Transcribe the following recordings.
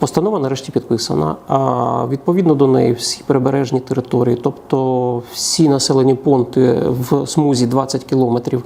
Постанова нарешті підписана. А відповідно до неї всі прибережні території, тобто всі населені пункти в смузі 20 кілометрів,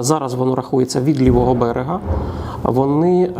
зараз воно рахується від лівого берега, вони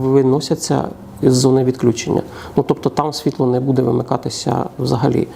виносяться із зони відключення. Ну тобто там світло не буде вимикатися взагалі.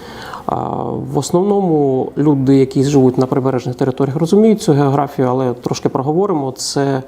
В основному люди, які живуть на прибережних територіях, розуміють цю географію, але трошки проговоримо. Це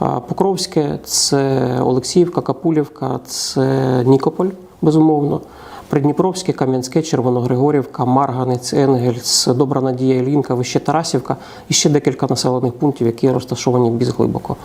Покровське, це Олексіївка, Капулівка, це Нікополь, безумовно. Придніпровське, Кам'янське, Червоногригорівка, Марганець, Енгельс, Добра Надія, Ілінка, Вище Тарасівка і ще декілька населених пунктів, які розташовані більш глибоко.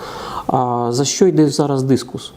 За що йде зараз дискус?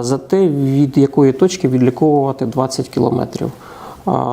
За те, від якої точки відліковувати 20 кілометрів.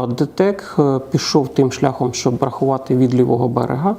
ДТЕК е, пішов тим шляхом, щоб рахувати від лівого берега.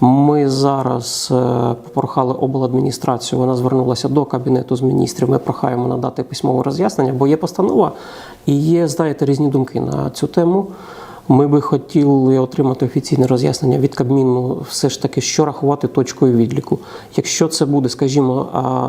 Ми зараз е, попрохали обладміністрацію. Вона звернулася до кабінету з міністрів. Ми прохаємо надати письмове роз'яснення, бо є постанова і є, знаєте, різні думки на цю тему. Ми би хотіли отримати офіційне роз'яснення від Кабміну, все ж таки, що рахувати точкою відліку. Якщо це буде, скажімо,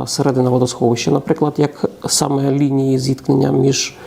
середина водосховища, наприклад, як саме лінії зіткнення між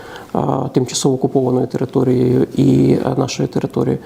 тимчасово окупованою територією і нашою територією,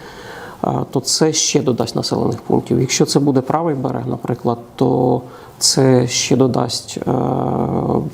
то це ще додасть населених пунктів. Якщо це буде правий берег, наприклад, то це ще додасть е,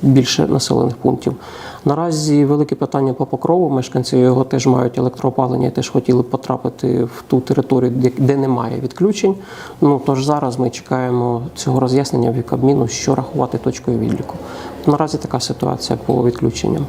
більше населених пунктів. Наразі велике питання по покрову. Мешканці його теж мають електроопалення і теж хотіли потрапити в ту територію, де немає відключень. Ну тож зараз ми чекаємо цього роз'яснення від Кабміну, що рахувати точкою відліку. Наразі така ситуація по відключенням.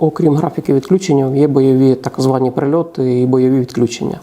Окрім графіки відключення, є бойові так звані прильоти і бойові відключення.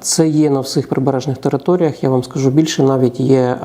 Це є на всіх прибережних територіях. Я вам скажу більше, навіть є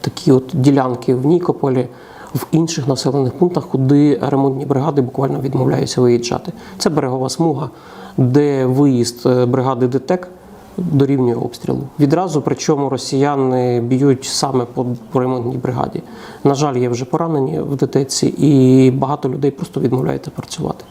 такі от ділянки в Нікополі, в інших населених пунктах, куди ремонтні бригади буквально відмовляються виїжджати. Це берегова смуга, де виїзд е, бригади ДТЕК дорівнює обстрілу. Відразу, причому росіяни б'ють саме по, ремонтній бригаді. На жаль, є вже поранені в ДТЕЦі, і багато людей просто відмовляються працювати.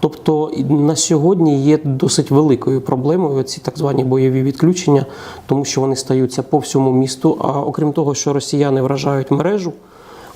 Тобто на сьогодні є досить великою проблемою ці так звані бойові відключення, тому що вони стаються по всьому місту. А окрім того, що росіяни вражають мережу.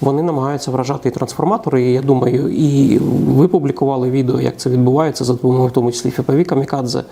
Вони намагаються вражати і трансформатори. І я думаю, і ви публікували відео, як це відбувається за допомогою в тому числі ФПВ Камікадзе.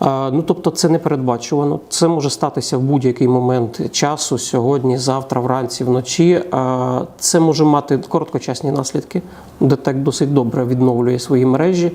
Ну, тобто, це не передбачувано. Це може статися в будь-який момент часу, сьогодні, завтра, вранці, вночі. Це може мати короткочасні наслідки. ДТЕК досить добре відновлює свої мережі.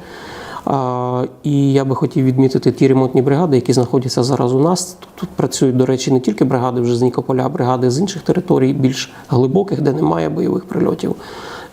І я би хотів відмітити ті ремонтні бригади, які знаходяться зараз у нас. Тут працюють, до речі, не тільки бригади вже з Нікополя, а бригади з інших територій, більш глибоких, де немає бойових прильотів.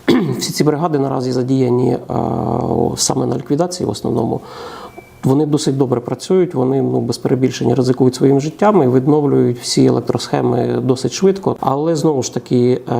Всі ці бригади наразі задіяні саме на ліквідації в основному. Вони досить добре працюють, вони ну без перебільшення ризикують своїм життям і відновлюють всі електросхеми досить швидко. Але знову ж таки е,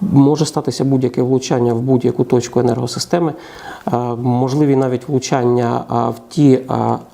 може статися будь-яке влучання в будь-яку точку енергосистеми, е, можливі навіть влучання е, в ті е,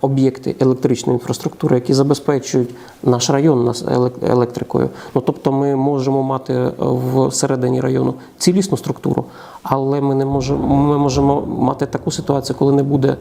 об'єкти електричної інфраструктури, які забезпечують наш район електрикою. Ну тобто, ми можемо мати в середині району цілісну структуру, але ми не можемо. Ми можемо мати таку ситуацію, коли не буде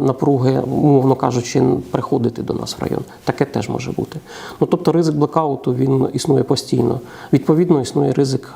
напруги, умовно кажучи, приходити до нас в район. Таке теж може бути. Ну тобто, ризик блекауту він існує постійно. Відповідно, існує ризик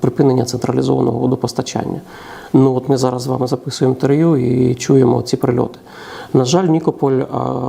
припинення централізованого водопостачання. Ну от ми зараз з вами записуємо інтерв'ю і чуємо ці прильоти. На жаль, Нікополь а,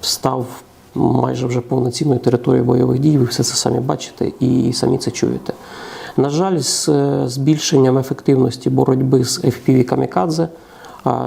став майже вже повноцінною територією бойових дій. Ви все це самі бачите і самі це чуєте. На жаль, з е, збільшенням ефективності боротьби з FPV камікадзе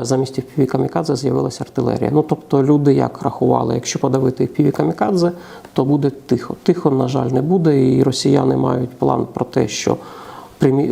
замість FPV камікадзе з'явилася артилерія. Ну тобто люди як рахували, якщо подавити FPV камікадзе, то буде тихо. Тихо, на жаль, не буде, і росіяни мають план про те, що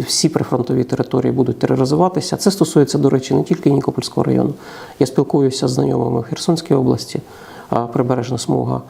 всі прифронтові території будуть тероризуватися. Це стосується, до речі, не тільки Нікопольського району. Я спілкуюся з знайомими в Херсонській області, прибережна смуга.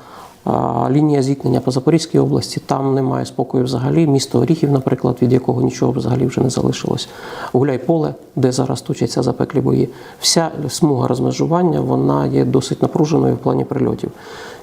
Лінія зіткнення по Запорізькій області, там немає спокою взагалі. Місто Оріхів, наприклад, від якого нічого взагалі вже не залишилось. Гуляйполе, де зараз точаться запеклі бої. Вся смуга розмежування вона є досить напруженою в плані прильотів.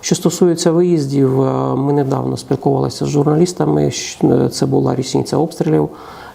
Що стосується виїздів, е, ми недавно спілкувалися з журналістами. е, Це була річниця обстрілів.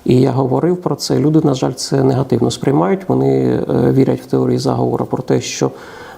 І я говорив про це. Люди, на жаль, це негативно сприймають. Вони е, вірять в теорії заговору про те, що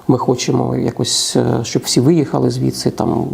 ми хочемо якось, е, щоб всі виїхали звідси. Там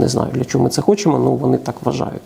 не знаю для чого ми це хочемо, але вони так вважають.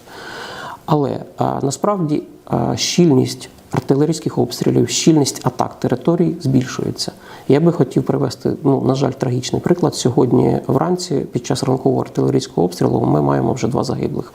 Але е, насправді е, щільність артилерійських обстрілів, щільність атак територій збільшується. Я би хотів привести, ну на жаль, трагічний приклад. Сьогодні вранці, під час ранкового артилерійського обстрілу, ми маємо вже два загиблих.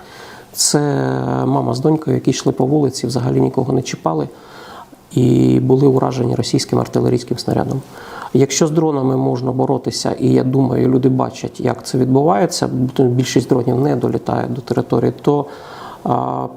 Це мама з донькою, які йшли по вулиці, взагалі нікого не чіпали і були уражені російським артилерійським снарядом. Якщо з дронами можна боротися, і я думаю, люди бачать, як це відбувається, більшість дронів не долітає до території, то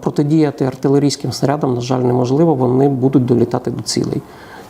протидіяти артилерійським снарядам, на жаль, неможливо, вони будуть долітати до цілей.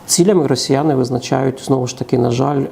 Цілями росіяни визначають знову ж таки, на жаль,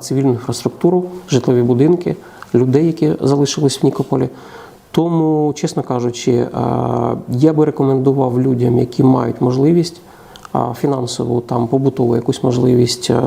цивільну інфраструктуру, житлові будинки, людей, які залишились в Нікополі. Тому, чесно кажучи, я би рекомендував людям, які мають можливість фінансову, там побутову якусь можливість, е,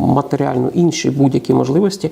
матеріальну, інші будь-які можливості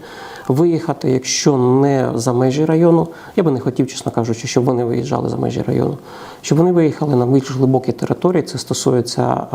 виїхати, якщо не за межі району. Я би не хотів, чесно кажучи, щоб вони виїжджали за межі району, щоб вони виїхали на більш глибокі території. Це стосується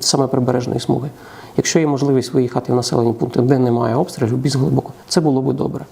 саме прибережної смуги. Якщо є можливість виїхати в населені пункти, де немає обстрілів, більш глибоко, це було би добре.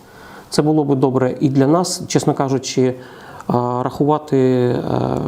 Це було би добре і для нас, чесно кажучи. Рахувати е,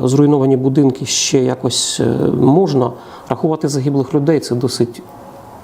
зруйновані будинки ще якось е, можна. Рахувати загиблих людей це досить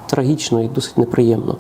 трагічно і досить неприємно.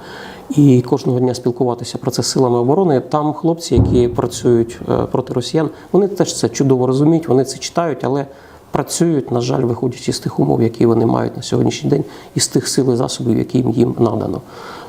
І кожного дня спілкуватися про це силами оборони. Там хлопці, які працюють е, проти росіян, вони теж це чудово розуміють, вони це читають, але працюють, на жаль, виходячи з тих умов, які вони мають на сьогоднішній день, і з тих сил і засобів, які їм надано.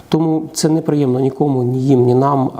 Тому це неприємно нікому, ні їм, ні нам.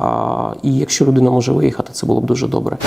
І якщо людина може виїхати, це було б дуже добре.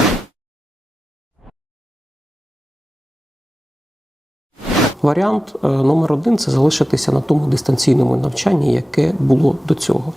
Варіант е, номер один це залишитися на тому дистанційному навчанні, яке було до цього.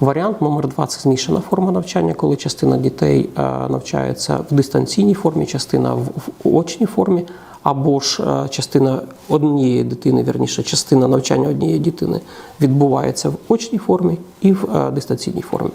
Варіант номер два це змішана форма навчання, коли частина дітей е, навчається в дистанційній формі, частина в очній формі, або ж е, частина однієї дитини, вірніше, частина навчання однієї дитини відбувається в очній формі і в дистанційній формі.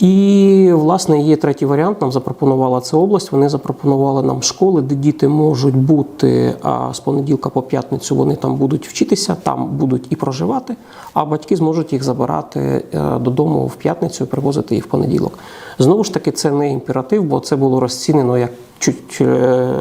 І, власне, є третій варіант. Нам запропонувала це область. Вони запропонували нам школи, де діти можуть бути з понеділка по п'ятницю. Вони там будуть вчитися, там будуть і проживати, а батьки зможуть їх забирати е, додому в п'ятницю привозити їх в понеділок. Знову ж таки, це не імператив, бо це було розцінено як чуть е,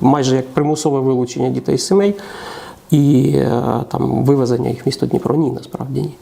майже як примусове вилучення дітей з сімей і е, там вивезення їх в місто Дніпро. Ні, насправді ні.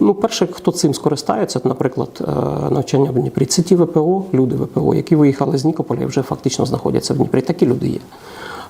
Ну, перше, хто цим скористається, наприклад, е, навчання в Дніпрі. Це ті ВПО, люди ВПО, які виїхали з Нікополя і вже фактично знаходяться в Дніпрі. Такі люди є.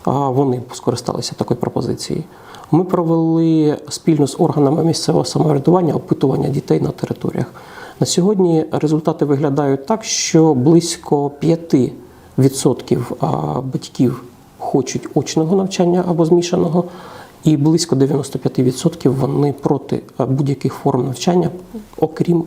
Вони скористалися такою пропозицією. Ми провели спільно з органами місцевого самоврядування опитування дітей на територіях. На сьогодні результати виглядають так, що близько 5% батьків хочуть очного навчання або змішаного, і близько 95% вони проти е, будь-яких форм навчання, окрім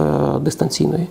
е, дистанційної.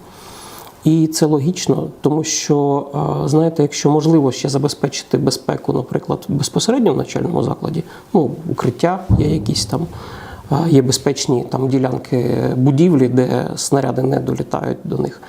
І це логічно, тому що е, знаєте, якщо можливо ще забезпечити безпеку, наприклад, безпосередньо в навчальному закладі, ну укриття є якісь там, є безпечні там ділянки будівлі, де снаряди не долітають до них,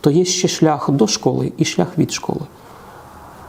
то є ще шлях до школи і шлях від школи.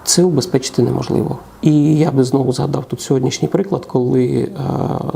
Це убезпечити неможливо. І я би знову згадав тут сьогоднішній приклад, коли, е,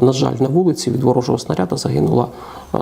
на жаль, на вулиці від ворожого снаряда загинула е,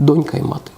донька і мати.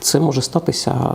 Це може статися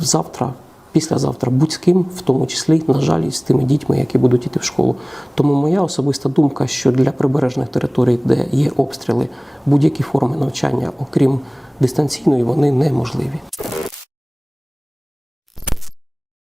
завтра, післязавтра, будь з ким, в тому числі, на жаль, і з тими дітьми, які будуть йти в школу. Тому моя особиста думка, що для прибережних територій, де є обстріли, будь-які форми навчання, окрім дистанційної, вони неможливі.